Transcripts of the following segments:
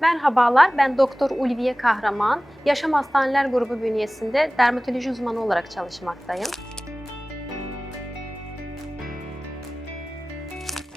Merhabalar, ben Doktor Ulviye Kahraman. Yaşam Hastaneler Grubu bünyesinde dermatoloji uzmanı olarak çalışmaktayım.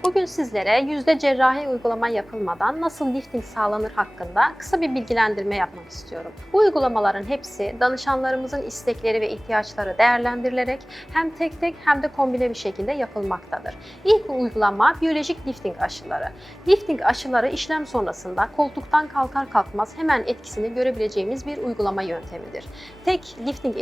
Bugün sizlere yüzde cerrahi uygulama yapılmadan nasıl lifting sağlanır hakkında kısa bir bilgilendirme yapmak istiyorum. Bu uygulamaların hepsi danışanlarımızın istekleri ve ihtiyaçları değerlendirilerek hem tek tek hem de kombine bir şekilde yapılmaktadır. İlk uygulama biyolojik lifting aşıları. Lifting aşıları işlem sonrasında koltuktan kalkar kalkmaz hemen etkisini görebileceğimiz bir uygulama yöntemidir. Tek lifting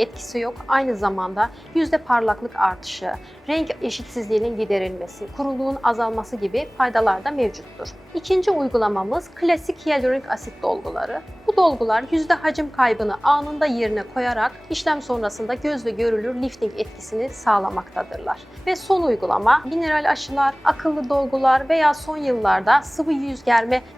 etkisi yok, aynı zamanda yüzde parlaklık artışı, renk eşitsizliğinin giderilmesi, kuruluğun azalması gibi faydalar da mevcuttur. İkinci uygulamamız klasik hyaluronik asit dolguları. Dolgular yüzde hacim kaybını anında yerine koyarak işlem sonrasında gözle görülür lifting etkisini sağlamaktadırlar. Ve son uygulama mineral aşılar, akıllı dolgular veya son yıllarda sıvı yüz germe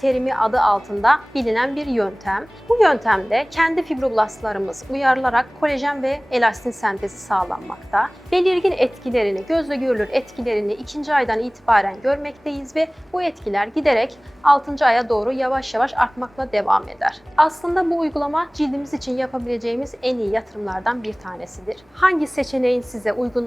terimi adı altında bilinen bir yöntem. Bu yöntemde kendi fibroblastlarımız uyarılarak kolajen ve elastin sentezi sağlanmakta. Belirgin etkilerini, gözle görülür etkilerini ikinci aydan itibaren görmekteyiz ve bu etkiler giderek 6. aya doğru yavaş yavaş artmakla devam eder. Aslında bu uygulama cildimiz için yapabileceğimiz en iyi yatırımlardan bir tanesidir. Hangi seçeneğin size uygun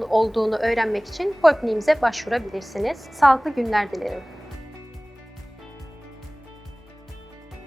olduğunu öğrenmek için Polkliniğimize başvurabilirsiniz. Sağlıklı günler dilerim.